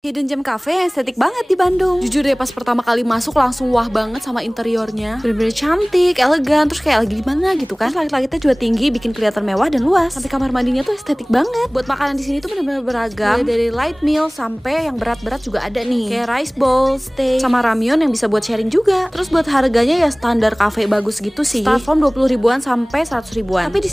Hidden Gem Cafe yang estetik banget di Bandung. Jujur deh pas pertama kali masuk langsung wah banget sama interiornya. Bener-bener cantik, elegan, terus kayak lagi di mana gitu kan. Langit-langitnya juga tinggi, bikin kelihatan mewah dan luas. Sampai kamar mandinya tuh estetik banget. Buat makanan di sini tuh bener-bener beragam. Mulai dari light meal sampai yang berat-berat juga ada nih. Kayak rice bowl, steak, sama ramyun yang bisa buat sharing juga. Terus buat harganya ya standar cafe bagus gitu sih. Start from 20 ribuan sampai 100 ribuan. Tapi di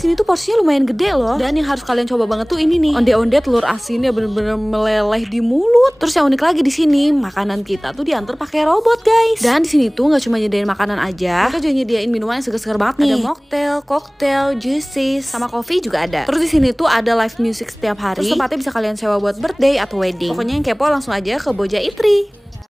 sini tuh porsinya lumayan gede loh. Dan yang harus kalian coba banget tuh ini nih. Onde-onde telur asinnya bener-bener meleleh di mulut Terus yang unik lagi di sini, makanan kita tuh diantar pakai robot, guys. Dan di sini tuh nggak cuma nyediain makanan aja, mereka juga nyediain minuman yang seger-seger banget nih. Ada mocktail, cocktail, juices, sama coffee juga ada. Terus di sini tuh ada live music setiap hari. Terus tempatnya bisa kalian sewa buat birthday atau wedding. Pokoknya yang kepo langsung aja ke Boja Itri.